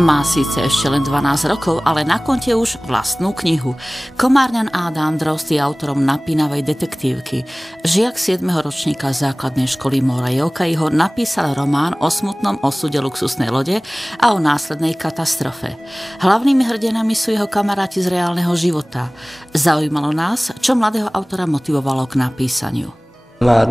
Má síce ešte len 12 rokov, ale na konte už vlastnú knihu. Komárňan Ádám Drost je autorom napínavej detektívky. Žiak 7. ročníka základnej školy Mora Jokajho napísal román o smutnom osude luxusnej lode a o následnej katastrofe. Hlavnými hrdinami sú jeho kamaráti z reálneho života. Zaujímalo nás, čo mladého autora motivovalo k napísaniu. Már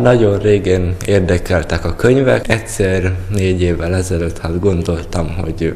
nagyon régen érdekeltek a könyvek. Egyszer négy évvel ezelőtt hát gondoltam, hogy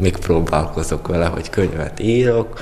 még próbálkozok vele, hogy könyvet írok.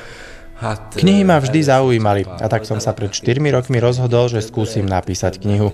Knihy ma vždy zaujímali a tak som sa pred 4 rokmi rozhodol, že skúsim napísať knihu.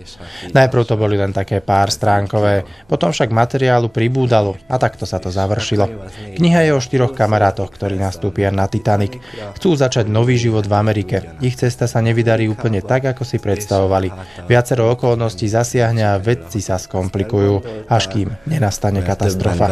Najprv to boli len také pár stránkové, potom však materiálu pribúdalo a takto sa to završilo. Kniha je o štyroch kamarátoch, ktorí nastúpia na Titanic. Chcú začať nový život v Amerike. Ich cesta sa nevydarí úplne tak, ako si predstavovali. Viacero okolností zasiahne a vedci sa skomplikujú, až kým nenastane katastrofa.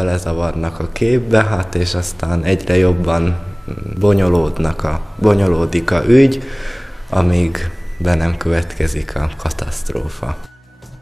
Bonyolódnak a, bonyolódik a ügy, amíg be nem következik a katasztrófa.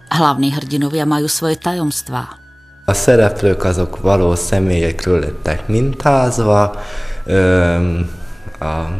Hlavní hrdinovia majú svoje tajomstvá. A szereplők azok való személyekről lettek mintázva,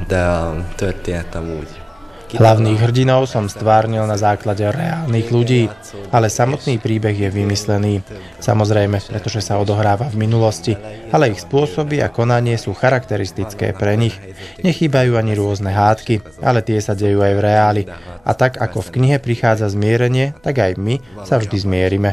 de a történet amúgy Hlavných hrdinov som stvárnil na základe reálnych ľudí, ale samotný príbeh je vymyslený. Samozrejme, pretože sa odohráva v minulosti, ale ich spôsoby a konanie sú charakteristické pre nich. Nechýbajú ani rôzne hádky, ale tie sa dejú aj v reáli. A tak ako v knihe prichádza zmierenie, tak aj my sa vždy zmierime.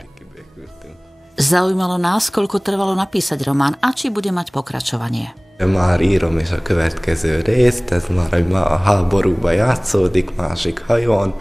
Zaujímalo nás, koľko trvalo napísať román a či bude mať pokračovanie. Már írom is a következő részt, ez már a háborúba játszódik, másik hajón,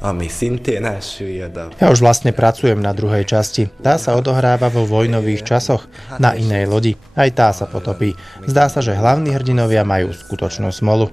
ami szintén elsüllyed. Ja už vlastne pracujem na druhej časti. Tá sa odohráva vo vojnových časoch, na inej lodi. Aj tá sa potopí. Zdá sa, že hlavní hrdinovia majú skutočnú smolu.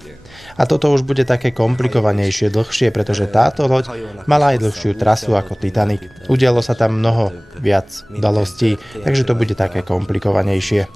A toto už bude také komplikovanejšie, dlhšie, pretože táto loď mala aj dlhšiu trasu ako Titanic. Udialo sa tam mnoho viac udalostí, takže to bude také komplikovanejšie.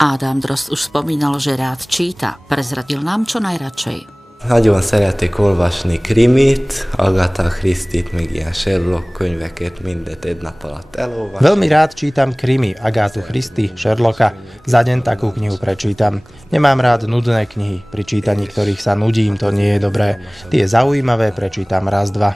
Ádám Drost už spomínal, že rád číta. Prezradil nám čo najradšej. Nagyon szeretik olvasni krimit, Agatha Christie-t, még ilyen Sherlock könyveket, mindet egy nap alatt elolvasni. Veľmi rád čítam krimi, Agátu Christie, Sherlocka. Za deň takú knihu prečítam. Nemám rád nudné knihy, pri čítaní ktorých sa nudím, to nie je dobré. Tie zaujímavé prečítam raz, dva.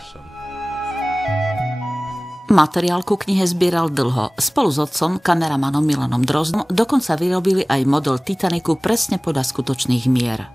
Materiál ku knihe zbieral dlho. Spolu s otcom, kameramanom Milanom Drozdom, dokonca vyrobili aj model Titaniku presne podľa skutočných mier.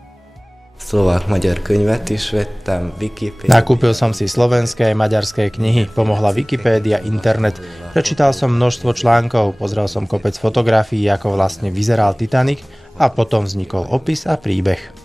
Nakúpil som si slovenské aj maďarské knihy, pomohla Wikipédia, internet. Prečítal som množstvo článkov, pozrel som kopec fotografií, ako vlastne vyzeral Titanic a potom vznikol opis a príbeh.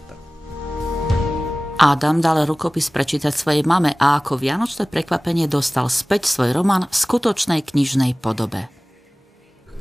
Adam dal rukopis prečítať svojej mame a ako vianočné prekvapenie dostal späť svoj román v skutočnej knižnej podobe.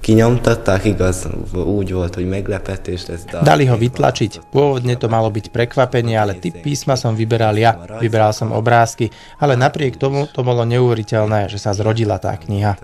Kinyomtatták, igaz, úgy volt, hogy meglepetés lesz. Dali ho vytlačiť. Pôvodne to malo byť prekvapenie, ale typ písma som vyberal ja. Vyberal som obrázky, ale napriek tomu to bolo neuveriteľné, že sa zrodila tá kniha.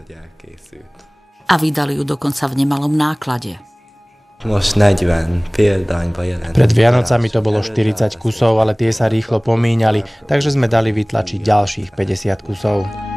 A vydali ju dokonca v nemalom náklade. Most 40 példányba jelent. Pred Vianocami to bolo 40 kusov, ale tie sa rýchlo pomíňali, takže sme dali vytlačiť ďalších 50 kusov.